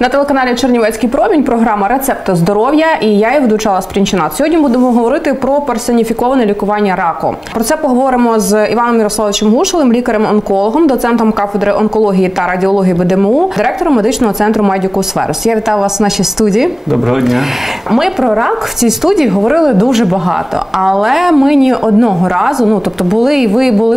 На телеканалі Чернівецький промінь програма Рецепти здоров'я і я її ведучала Спрінчина. Сьогодні будемо говорити про персоніфіковане лікування раку. Про це поговоримо з Іваном Ярославовичем Гушелем, лікарем-онкологом, доцентом кафедри онкології та радіології БДМУ, директором медичного центру Медікус Верс. Я вітаю вас в нашій студії. Доброго дня. Ми про рак в цій студії говорили дуже багато, але ми ні одного разу, ну тобто, були і ви, були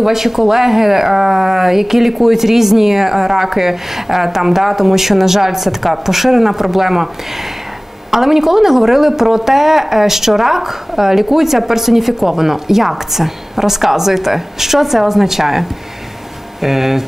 ваші колеги, е, які лікують різні раки, е, там да, тому що на жаль, це така поширена проблема. Але ми ніколи не говорили про те, е, що рак е, лікується персоніфіковано. Як це? Розказуйте, що це означає? Е,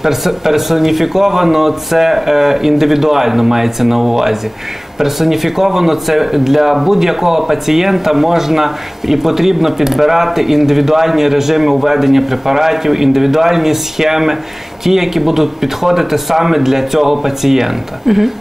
Персоніфіковано це е, індивідуально мається на увазі. Персоніфіковано це для будь-якого пацієнта можна і потрібно підбирати індивідуальні режими введення препаратів, індивідуальні схеми, ті, які будуть підходити саме для цього пацієнта.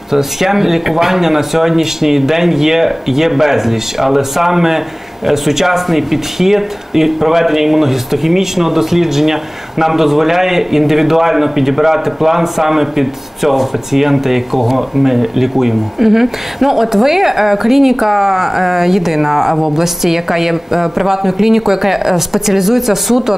То схем лікування на сьогоднішній день є, є безліч, але саме е, сучасний підхід і проведення імуногістохімічного дослідження нам дозволяє індивідуально підібрати план саме під цього пацієнта, якого ми лікуємо. Угу. Ну от ви е, клініка е, єдина в області, яка є е, приватною клінікою, яка спеціалізується суто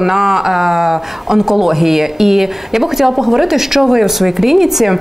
на онкології. І я би хотіла поговорити, що ви в своїй клініці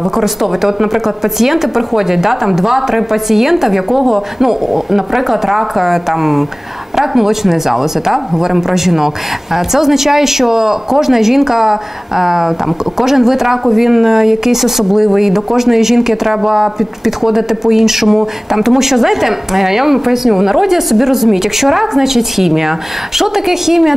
використовуєте. От, наприклад, пацієнти приходять, да, там два-три пацієнта, в якого, ну, наприклад, рак там. Рак молочної залози, так? говоримо про жінок. Е, Це означає, що кожна жінка, е, там кожен вид раку він е, якийсь особливий. До кожної жінки треба підходити по-іншому. Там тому, що знаєте, я вам поясню, в народі собі розуміють, якщо рак, значить хімія. Що таке хімія?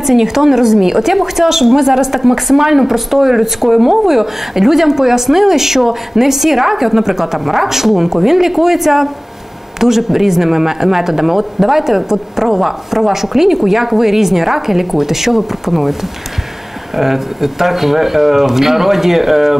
Це ніхто не розуміє. От я би хотіла, щоб ми зараз так максимально простою людською мовою людям пояснили, що не всі раки, от, наприклад, там рак шлунку, він лікується дуже різними методами. От давайте от про, про вашу клініку, як ви різні раки лікуєте, що ви пропонуєте? Е, Так, е, в народі е,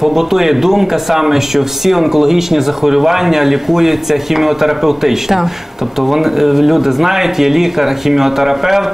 побутує думка саме, що всі онкологічні захворювання лікуються хіміотерапевтично. Так. Тобто вони, люди знають, є лікар, хіміотерапевт.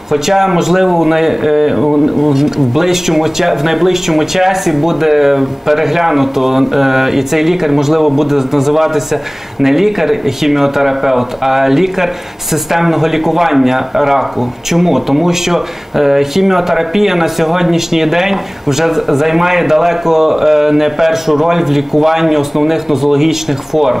Хоча, можливо, в, най, е, у- у- в, ближчому, в найближчому часі буде переглянуто, е, і цей лікар, можливо, буде називатися не лікар-хіміотерапевт, а лікар системного лікування раку. Чому? Тому що е, хіміотерапія на сьогоднішній день вже займає далеко не першу роль в лікуванні основних нозологічних форм.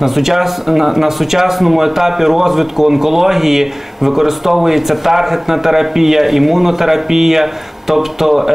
На, сучас, на, на сучасному етапі розвитку онкології використовується таргетна терапія, імунотерапія. Тобто е,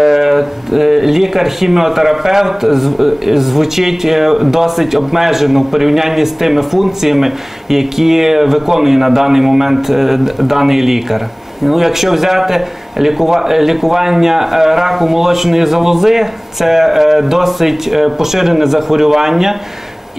е, лікар-хіміотерапевт е, звучить е, досить обмежено в порівнянні з тими функціями, які виконує на даний момент е, даний лікар. Ну, якщо взяти лікува- лікування раку молочної залози, це досить поширене захворювання.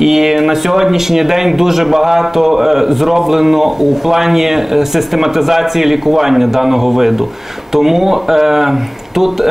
І на сьогоднішній день дуже багато е, зроблено у плані е, систематизації лікування даного виду. Тому е, тут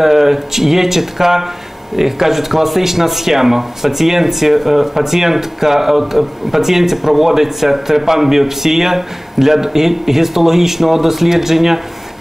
є чітка. Як кажуть, класична схема. Пацієнтці, пацієнтка, пацієнтці проводиться трепан-біопсія для гістологічного дослідження,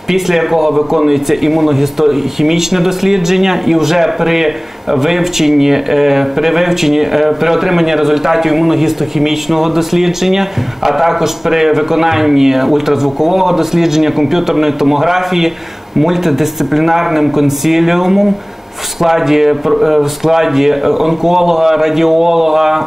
після якого виконується імуногістохімічне дослідження, і вже при вивченні, е, при вивченні, е, при отриманні результатів імуногістохімічного дослідження, а також при виконанні ультразвукового дослідження, комп'ютерної томографії, мультидисциплінарним консиліумом в складі, е, в складі онколога, радіолога,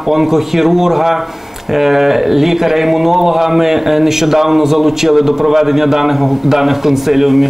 онкохірурга. Е, Лікаря-імунолога ми е, нещодавно залучили до проведення даних, даних консиліумів.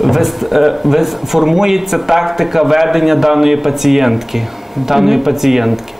Вис- вис- формується тактика ведення даної пацієнтки. Даної пацієнтки.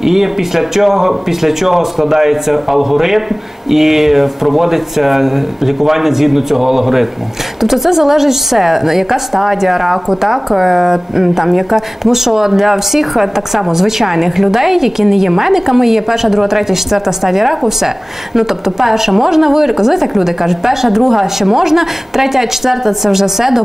І після чого, після чого складається алгоритм і проводиться лікування згідно цього алгоритму. Тобто це залежить все, яка стадія раку, так е, там яка тому, що для всіх е, так само звичайних людей, які не є медиками, є перша, друга, третя, четверта стадія раку, все. Ну тобто, перша можна вилікувати. Знаєте, як люди кажуть, перша, друга ще можна, третя, четверта це вже все до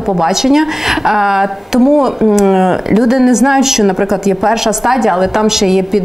побачення. А, тому люди не знають, що, наприклад, є перша стадія, але там ще є під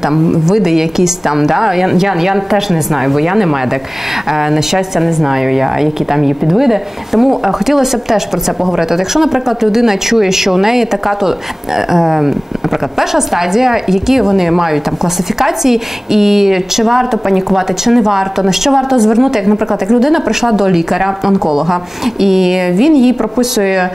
там види якісь там. Да? Я, я, я теж не знаю, бо я не медик. Е, на щастя, не знаю я, які там є підвиди. Тому е, хотілося б теж про це поговорити. От якщо, наприклад, людина чує, що у неї така то е, наприклад, перша стадія, які вони мають там класифікації, і чи варто панікувати, чи не варто, на що варто звернути, як, наприклад, як людина прийшла до лікаря-онколога, і він їй прописує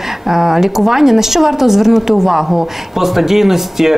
лікування, на що варто звернути увагу? По стадійності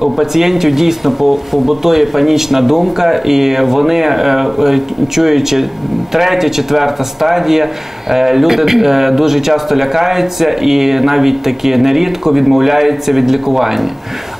у- пацієнтів дійсно по- побутує панічна думка, і вони, чуючи третя, четверта стадія, е, люди е, дуже часто лякаються і навіть таки нерідко відмовляються від лікування.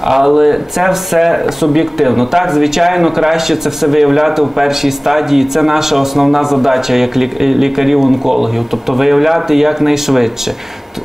Але це все суб'єктивно. Так, звичайно, краще це все виявляти в першій стадії. Це наша основна задача як лік- лікарів-онкологів, тобто виявляти якнайшвидше.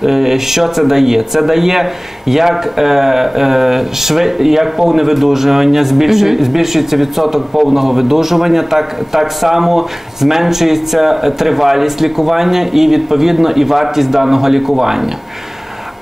Е, Що це дає? Це дає як, е, е, шви, як повне видужування, збільшує, збільшується відсоток повного видужування, так, так само зменшується тривалість лікування і відповідно і вартість даного лікування.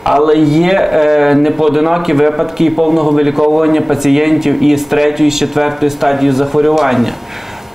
Але є е, непоодинокі випадки повного виліковування пацієнтів із третьої, четвертої стадії захворювання.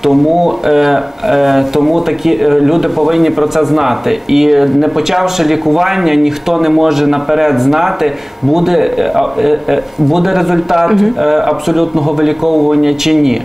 Тому, е, е, тому такі е, люди повинні про це знати. І не почавши лікування, ніхто не може наперед знати, буде, е, е, е, буде результат е, абсолютного виліковування чи ні.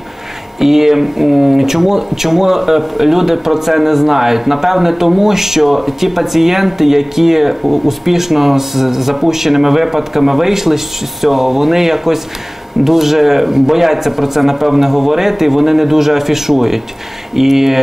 І м, чому, чому е, люди про це не знають? Напевне, тому що ті пацієнти, які успішно з запущеними випадками вийшли з цього, вони якось дуже бояться про це напевне говорити, і вони не дуже афішують. І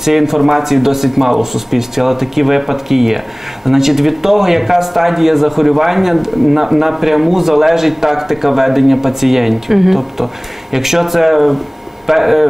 цієї інформації досить мало в суспільстві, але такі випадки є. Значить, від того, яка стадія захворювання, напряму залежить тактика ведення пацієнтів. Тобто, якщо це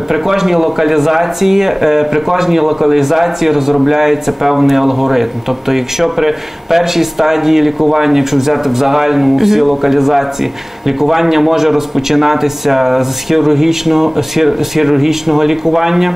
При кожній локалізації, е, при кожній локалізації розробляється певний алгоритм. Тобто, якщо при першій стадії лікування, якщо взяти в загальному всі локалізації, лікування може розпочинатися з хірургічного, з хірургічного лікування,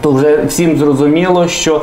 то вже всім зрозуміло, що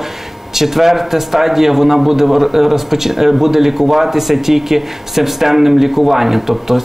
четверта стадія вона буде розпоч... е, буде лікуватися тільки системним лікуванням, тобто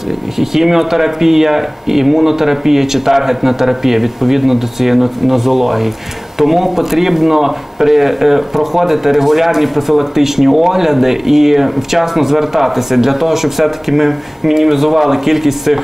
хіміотерапія, імунотерапія чи таргетна терапія відповідно до цієї нозології. Тому потрібно при, е, проходити регулярні профілактичні огляди і вчасно звертатися для того, щоб все-таки ми мінімізували кількість цих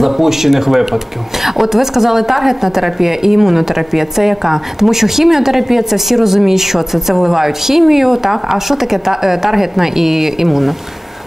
запущених випадків. От ви сказали таргетна терапія і імунотерапія. Це яка? Тому що хіміотерапія це всі розуміють, що це. Це вливають хімію, так? А що таке та- е, таргетна і імунна?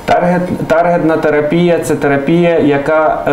Таргет, таргетна терапія це терапія, яка,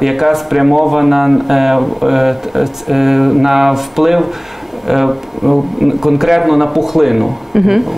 е, яка спрямована е, е, е, на вплив. Е, Конкретно на пухлину.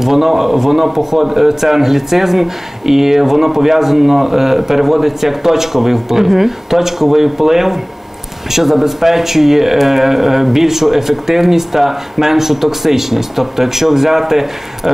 Воно, воно поход, е, це англіцизм, і воно пов'язано, е, переводиться як точковий вплив. Точковий вплив що забезпечує е, більшу ефективність та меншу токсичність. Тобто, якщо взяти е,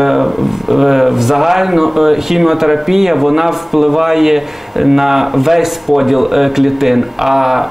в- в загальну е, хіміотерапія, вона впливає на весь поділ клітин, а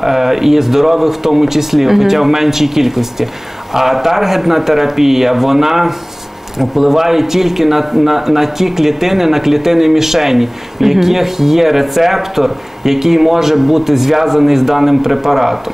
і здорових в тому числі, хоча в меншій кількості. А таргетна терапія, вона впливає тільки на, на, на ті клітини, на клітини мішені, в яких є рецептор, який може бути зв'язаний з даним препаратом.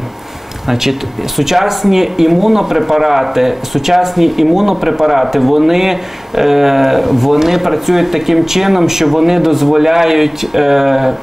Значить, сучасні імунопрепарати, сучасні імунопрепарати, вони, е, вони працюють таким чином, що вони дозволяють е, е,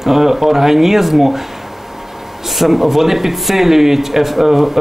організму вони підсилюють, е,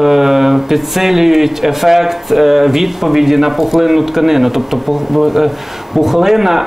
е, підсилюють ефект е, відповіді на пухлинну тканину. Тобто пух- пухлина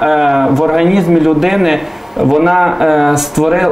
в організмі людини вона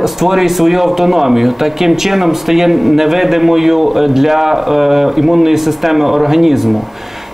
створює свою автономію. Таким чином стає невидимою для імунної системи організму.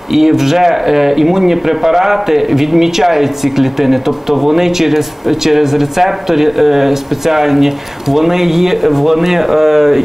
І вже е, імунні препарати відмічають ці клітини, тобто вони через, через рецептори е, спеціальні, вони її, вони, е,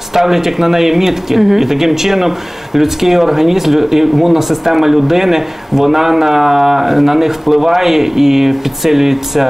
ставлять як на неї мітки. І таким чином людський організм, імунна система людини, вона на, на них впливає і підсилюється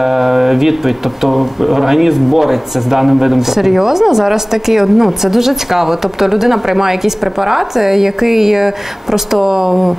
відповідь. Тобто організм бореться з даним видом. Серйозно? Зараз от, ну це дуже цікаво. Тобто людина приймає якийсь препарат, е, який е, просто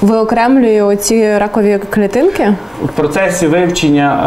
виокремлює ці ракові клітинки? В процесі вивчення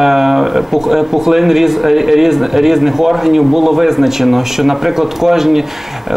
е, е, пухлин різ, е, різ, різних органів було визначено, що, наприклад, кожні,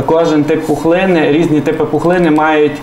кожен тип пухлини, різні типи пухлини мають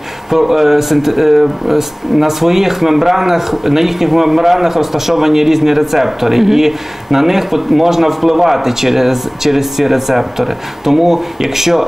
на своїх мембранах, на їхніх мембранах розташовані різні рецептори, і на них можна впливати через, через ці рецептори. Тому, якщо,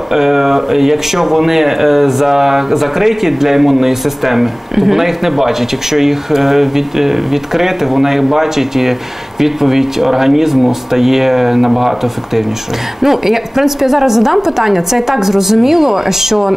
якщо вони за, закриті для імунної системи, то вона їх не бачить. Якщо їх е, від, е, відкрити, вона їх бачить, і відповідь організму стає набагато ефективнішою. Ну я в принципі зараз задам питання. Це і так зрозуміло, що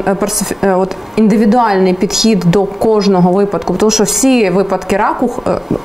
е, от індивідуальний підхід до кожного випадку, тому що всі випадки раку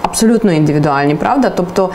абсолютно індивідуальні, правда? Тобто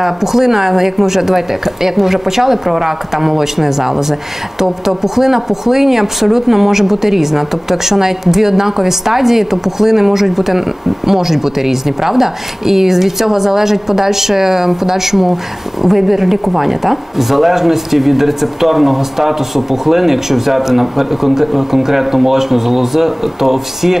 пухлина, як ми вже давайте, як- ми вже почали про рак там молочної залози, тобто пухлина пухлині абсолютно може бути різна. Тобто, якщо навіть дві однакові стадії, то пухлини можуть бути можуть бути різні, правда? І від цього залежить подальше подальшому вибір лікування, так? В залежності від рецепторного статусу пухлин, якщо взяти на конкре- конкретну молочну залозу, то всі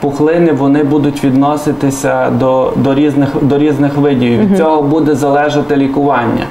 пухлини вони будуть відноситися до, до, різних, до різних видів. Від цього буде залежати лікування.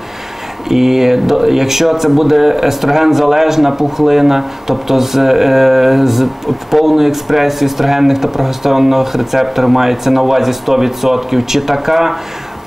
І до, якщо це буде естроген-залежна пухлина, тобто з, е, з повною експресією естрогенних та прогестеронних рецепторів мається на увазі 100%, чи така,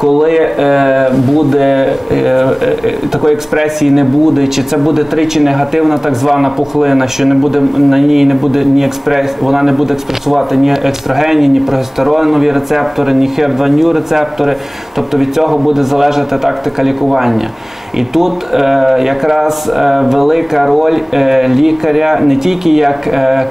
коли е, буде е, е, такої експресії не буде, чи це буде тричі негативна так звана пухлина, що не буде на ній не буде ні експрес, вона не буде експресувати ні естрогенні, ні прогестеронові рецептори, ні HER2 рецептори. Тобто від цього буде залежати тактика лікування. І тут е, якраз е, велика роль е, лікаря не тільки як е,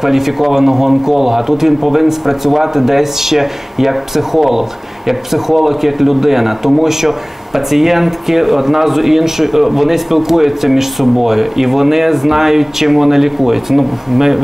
кваліфікованого онколога, тут він повинен спрацювати десь ще як психолог, як психолог, як людина, тому що пацієнтки одна з іншою е, вони спілкуються між собою і вони знають, чим вони лікуються. Ну ми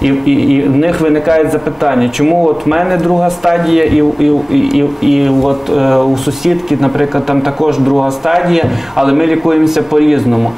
і, і, і в них виникають запитання, чому от в мене друга стадія, і, і, і, і, і от е, у сусідки, наприклад, там також друга стадія, але ми лікуємося по-різному.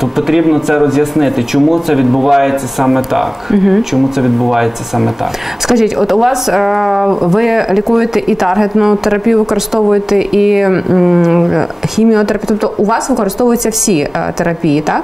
То потрібно це роз'яснити, чому це відбувається саме так. Чому це відбувається саме так? Скажіть, от у вас е, ви лікуєте і таргетну терапію, використовуєте і м, хіміотерапію, тобто у вас використовуються всі е, терапії, так?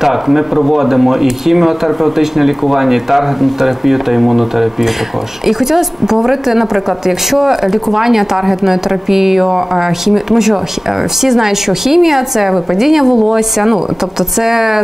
Так, ми проводимо і хіміотерапевтичне лікування, і таргетну терапію та імунотерапію також. І хотілося поговорити, наприклад, якщо лікування таргетною терапією, е, хімі... тому що е, всі знають, що хімія це випадіння волосся, ну тобто це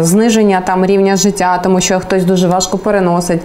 зниження там рівня життя, тому що хтось дуже важко переносить.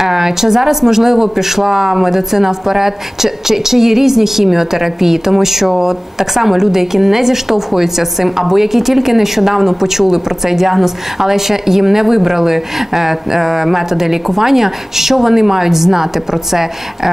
Е, Чи зараз можливо пішла медицина вперед, чи, чи, чи є різні хіміотерапії, тому що так само люди, які не зіштовхуються з цим, або які тільки нещодавно почули про цей діагноз, але ще їм не вибрали е, е, методи лікування, що вони мають знати про це? Е,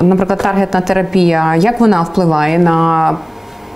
наприклад, таргетна терапія, як вона впливає на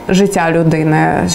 життя людини?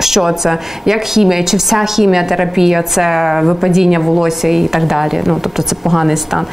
Що це? Як хімія? Чи вся хіміотерапія це випадіння волосся і так далі? Ну тобто це поганий стан.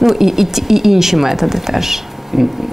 Ну і, і, і інші методи теж.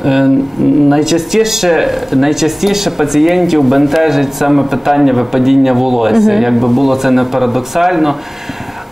Е, Найчастіше, найчастіше пацієнтів бентежить саме питання випадіння волосся. Якби було це не парадоксально,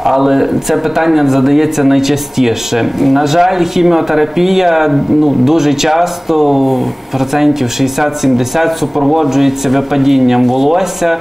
але це питання задається найчастіше. На жаль, хіміотерапія ну, дуже часто, процентів 60-70, супроводжується випадінням волосся.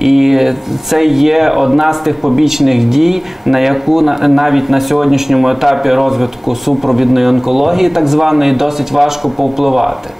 І це є одна з тих побічних дій, на яку навіть на сьогоднішньому етапі розвитку супровідної онкології, так званої, досить важко повпливати.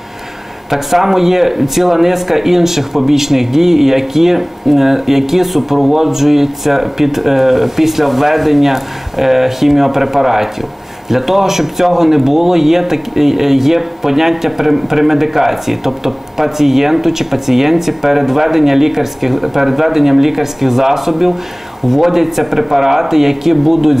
Так само є ціла низка інших побічних дій, які, е, які супроводжуються під, е, після введення е, хіміопрепаратів. Для того, щоб цього не було, є, так, е, е, є поняття прем- премедикації, тобто пацієнту чи пацієнтці перед, лікарських, перед введенням лікарських засобів вводяться препарати, які будуть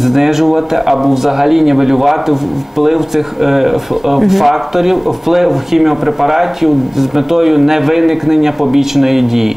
знижувати або взагалі нівелювати вплив цих е, е, факторів, вплив хіміопрепаратів з метою невиникнення побічної дії.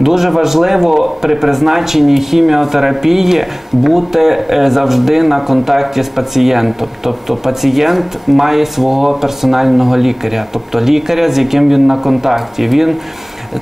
Дуже важливо при призначенні хіміотерапії бути е, завжди на контакті з пацієнтом. Тобто пацієнт має свого персонального лікаря, тобто лікаря, з яким він на контакті. Він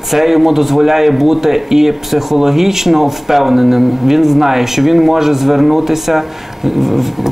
Це йому дозволяє бути і психологічно впевненим. Він знає, що він може звернутися,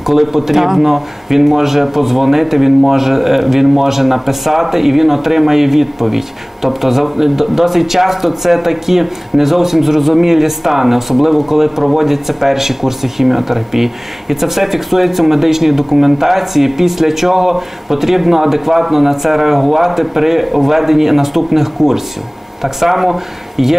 коли потрібно. Він може подзвонити, він може е, він може написати і він отримає відповідь. Тобто, досить часто це такі не зовсім зрозумілі стани, особливо коли проводяться перші курси хіміотерапії. І це все фіксується в медичній документації, після чого потрібно адекватно на це реагувати при введенні наступних курсів. Так само є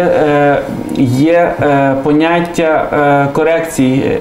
е, є е, поняття е, корекції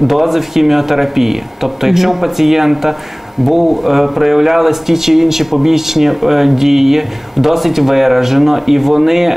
дози в хіміотерапії. Тобто, якщо у пацієнта був проявлялись ті чи інші побічні дії досить виражено, і вони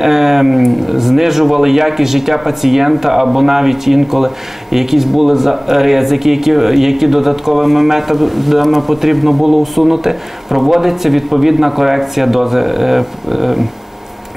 знижували якість життя пацієнта, або навіть інколи якісь були ризики, які які додатковими методами потрібно було усунути, проводиться відповідна корекція дози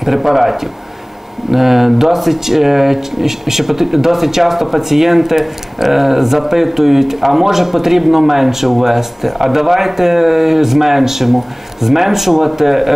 препаратів. Е, досить е, досить часто пацієнти е, запитують, а може потрібно менше ввести, а давайте зменшимо. Зменшувати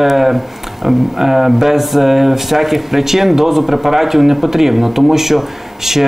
без всяких причин дозу препаратів не потрібно, тому що ще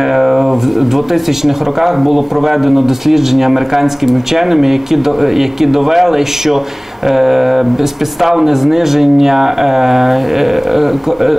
в 2000-х роках було проведено дослідження американськими вченими, які які довели, що е, безпідставне зниження е, е,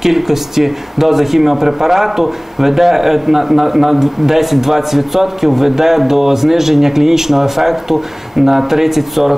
кількості дози хіміопрепарату веде на, на, на 10-20% веде до зниження клінічного ефекту на 30-40%.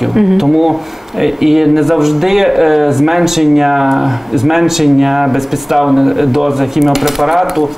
Угу. Тому і не завжди зменшення, зменшення безпідставної дози хіміопрепарату апарату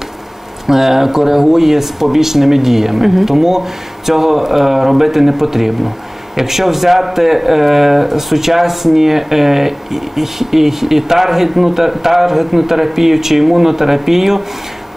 е, коригує з побічними діями. Угу. Тому цього е, робити не потрібно. Якщо взяти е, сучасні е, і, і, і таргетну, таргетну терапію чи імунотерапію,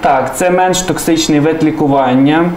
так, це менш токсичний вид лікування.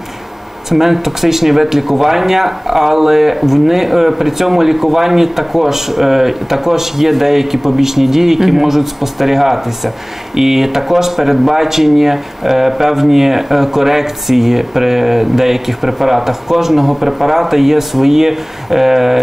Це менш токсичний вид лікування, але вони е, при цьому лікуванні також е, також є деякі побічні дії, які угу. можуть спостерігатися. І також передбачені е, певні корекції при деяких препаратах. Кожного препарата є свої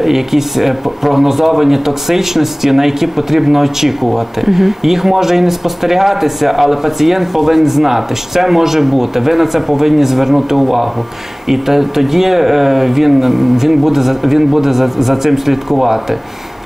якісь прогнозовані токсичності, на які потрібно очікувати. Угу. Їх може і не спостерігатися, але пацієнт повинен знати, що це може бути. Ви на це повинні звернути увагу. І тоді е, він він буде він буде за, за цим слідкувати.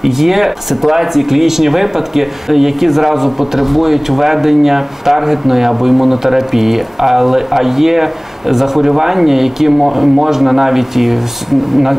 Є ситуації, клінічні випадки, які зразу потребують введення таргетної або імунотерапії, але а є захворювання, які можна навіть і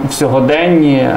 в сьогоденні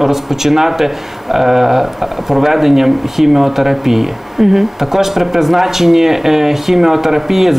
розпочинати е, проведенням хіміотерапії. Угу. Також при призначенні е, хіміотерапії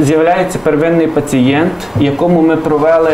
з'являється первинний пацієнт, якому ми провели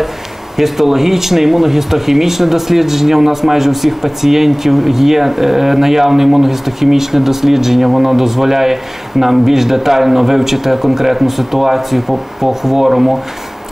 гістологічне, імуногістохімічне дослідження. У нас майже у всіх пацієнтів є е, наявне імуногістохімічне дослідження, воно дозволяє нам більш детально вивчити конкретну ситуацію по, по хворому.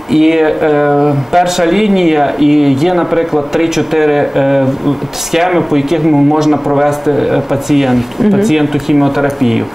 І е, перша лінія, і є, наприклад, 3-4 е, схеми, по яких можна провести е, пацієнт, пацієнту хіміотерапію.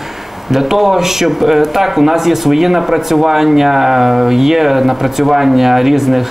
Для того, щоб е, так, у нас є свої напрацювання, є напрацювання різних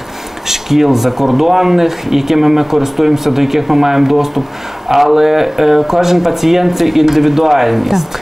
шкіл закордонних, якими ми користуємося, до яких ми маємо доступ. Але е, кожен пацієнт це індивідуальність, так.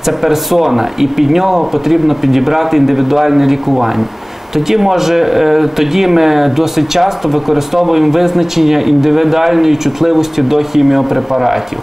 це персона, і під нього потрібно підібрати індивідуальне лікування. Тоді може, е, тоді ми досить часто використовуємо визначення індивідуальної чутливості до хіміопрепаратів.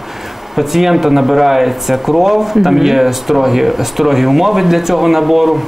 Пацієнта набирається кров, там є строгі, строгі умови для цього набору.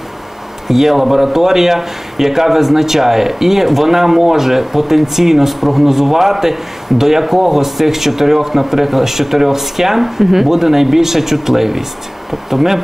Є лабораторія, яка визначає, і вона може потенційно спрогнозувати, до якого з цих чотирьох, наприклад, з чотирьох схем буде найбільша чутливість. Тобто ми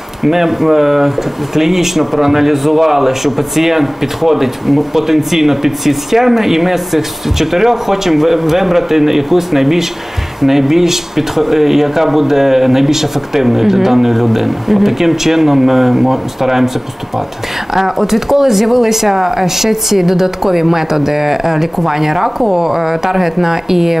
ми е, клінічно проаналізували, що пацієнт підходить потенційно під ці схеми, і ми з цих чотирьох хочемо вибрати якусь найбільш найбільш підход, е, яка буде найбільш ефективною для даної людини. Угу. От таким чином ми стараємося поступати. Е, от відколи з'явилися е, ще ці додаткові методи лікування раку, таргетна і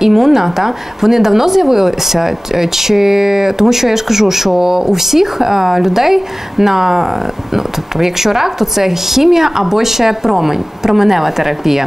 імунна, та вони давно з'явилися? Чи тому, що я ж кажу, що у всіх людей на ну тобто, якщо рак, то це хімія або ще промень, променева терапія.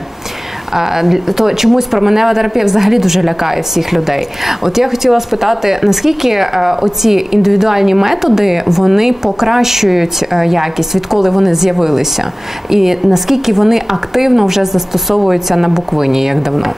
то чомусь променева терапія взагалі дуже лякає всіх людей. От я хотіла спитати, наскільки оці індивідуальні методи вони покращують якість, відколи вони з'явилися, і наскільки вони активно вже застосовуються на буквині, як давно?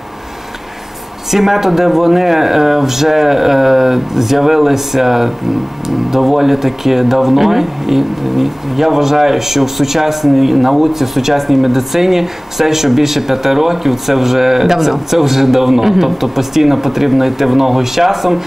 Ці методи вони е, вже е, з'явилися доволі таки давно. Mm -hmm. І я вважаю, що в сучасній науці, в сучасній медицині все, що більше п'яти років, це вже давно. Це, це вже давно. Mm -hmm. Тобто постійно потрібно йти в ногу з часом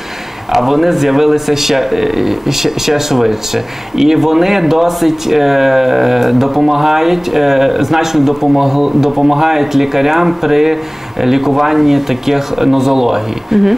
а вони з'явилися ще е, ще, ще швидше. І вони досить е, допомагають, е, значно допомог, допомагають лікарям при лікуванні таких нозологій. Угу.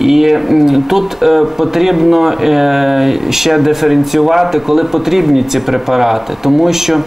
І тут е, потрібно е, ще диференціювати, коли потрібні ці препарати, тому що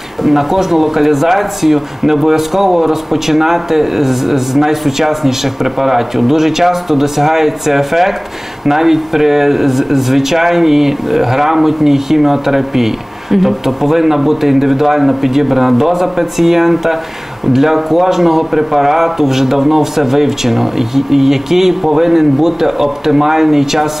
на кожну локалізацію не обов'язково розпочинати з, найсучасніших препаратів. Дуже часто досягається ефект навіть при звичайній е, грамотній хіміотерапії. Тобто повинна бути індивідуально підібрана доза пацієнта. Для кожного препарату вже давно все вивчено, який повинен бути оптимальний час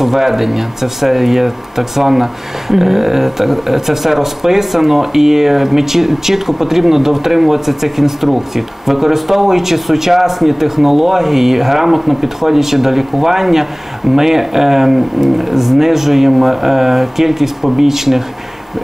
введення. Це все є так звана, е, це все розписано, і ми чітко потрібно дотримуватися цих інструкцій, використовуючи сучасні технології, грамотно підходячи до лікування, ми е, знижуємо е, кількість побічних.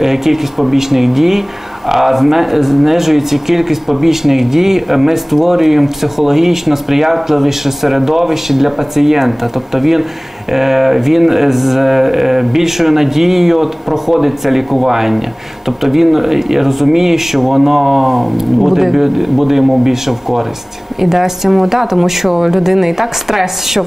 Е, кількість побічних дій, а знижується кількість побічних дій, ми створюємо психологічно сприятливіше середовище для пацієнта. Тобто він Е, він з е, більшою надією проходить це лікування. Тобто він е, розуміє, що воно буде буде, буде йому більше в користь. І дасть йому, да, тому що людина і так стрес, що в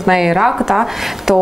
неї рак, та, то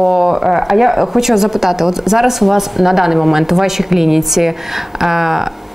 а я хочу запитати: от зараз у вас на даний момент у вашій клініці.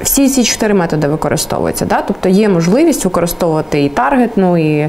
Всі ці чотири методи використовуються, да? тобто є можливість використовувати і таргетну, і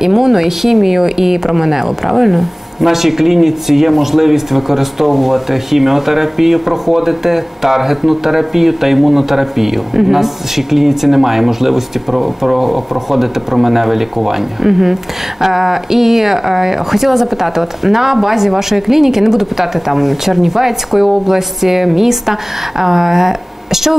імуну, і хімію, і променеву, правильно? В нашій клініці є можливість використовувати хіміотерапію, проходити, таргетну терапію та імунотерапію. Угу. У нас в нашій клініці немає можливості про, про, проходити променеве лікування. Угу. Е, І е, хотіла запитати: от на базі вашої клініки, не буду питати там Чернівецької області, міста. Е, що ви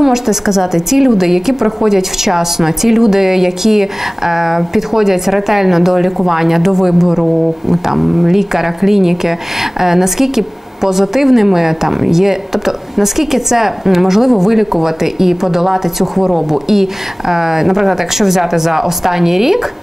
можете сказати? Ті люди, які приходять вчасно, ті люди, які е, підходять ретельно до лікування, до вибору там лікаря, клініки, е, наскільки позитивними там є, тобто наскільки це можливо вилікувати і подолати цю хворобу? І, е, наприклад, якщо взяти за останній рік.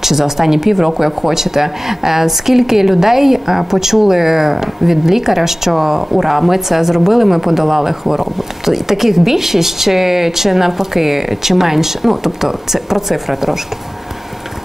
Чи за останні півроку, як хочете. Е, скільки людей е, почули від лікаря, що ура, ми це зробили, ми подолали хворобу? Тобто таких більшість чи чи навпаки, чи менше? Ну тобто, це про цифри трошки.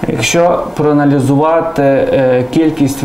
Якщо проаналізувати е, кількість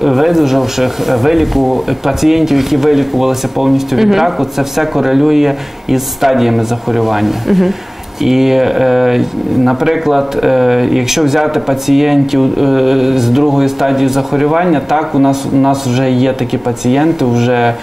видужавших виліку пацієнтів, які вилікувалися повністю від uh раку, це все корелює із стадіями захворювання. Uh і, е, наприклад, е, якщо взяти пацієнтів е, з другої стадії захворювання, так у нас у нас вже є такі пацієнти вже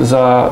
за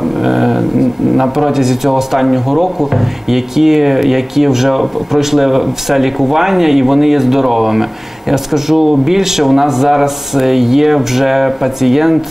на протязі цього останнього року, які які вже пройшли все лікування і вони є здоровими. Я скажу більше, у нас зараз є вже пацієнт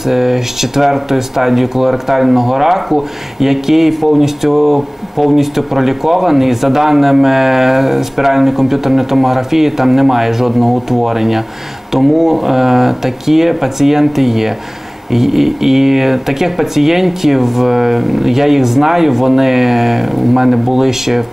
з четвертої стадії колоректального раку, який повністю повністю пролікований. За даними спіральної комп'ютерної томографії, там немає жодного утворення. Тому е, такі пацієнти є. І, і, і таких пацієнтів е, я їх знаю. Вони у мене були ще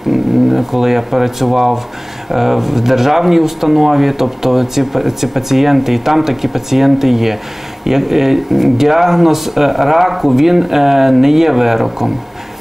коли я працював е, в державній установі, тобто ці ці пацієнти, і там такі пацієнти є. Е, діагноз раку він не є вироком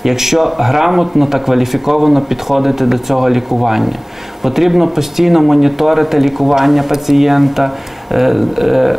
якщо грамотно та кваліфіковано підходити до цього лікування. Потрібно постійно моніторити лікування пацієнта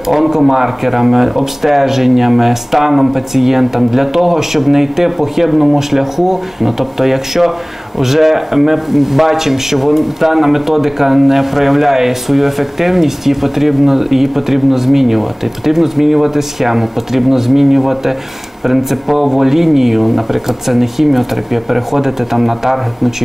онкомаркерами, обстеженнями, станом пацієнта для того, щоб не йти по хибному шляху. Ну тобто, якщо вже ми бачимо, що вон, дана методика не проявляє свою ефективність, її потрібно, її потрібно змінювати. Потрібно змінювати схему, потрібно змінювати принципову лінію, наприклад, це не хіміотерапія, переходити там на таргетну чи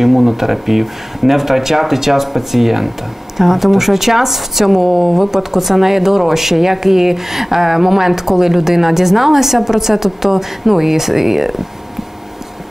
імунотерапію, не втрачати час пацієнта. Так, тому що час в цьому випадку це найдорожче, як і е, момент, коли людина дізналася про це, тобто, ну і, і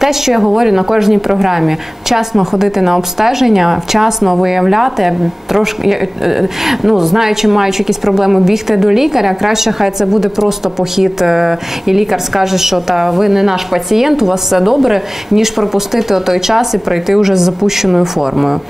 те, що я говорю на кожній програмі, вчасно ходити на обстеження, вчасно виявляти, трошки е, е, ну знаючи, маючи якісь проблеми, бігти до лікаря. Краще хай це буде просто похід, е, і лікар скаже, що та ви не наш пацієнт, у вас все добре, ніж пропустити той час і прийти вже з запущеною формою.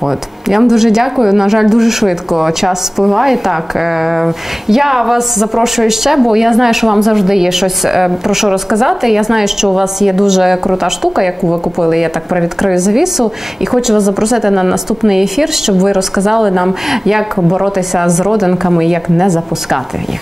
От я вам дуже дякую. На жаль, дуже швидко час спливає. Так е, я вас запрошую ще, бо я знаю, що вам завжди є щось е, про що розказати. Я знаю, що у вас є дуже крута штука, яку ви купили. Я так привідкрию завісу, і хочу вас запросити на наступний ефір, щоб ви розказали нам, як боротися з родинками, як не запускати їх.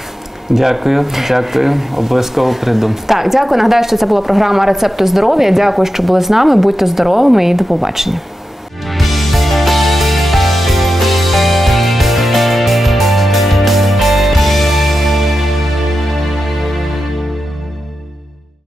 Дякую, дякую. Обов'язково прийду. Так, дякую. Нагадаю, що це була програма Рецепти здоров'я. Дякую, що були з нами. Будьте здоровими і до побачення.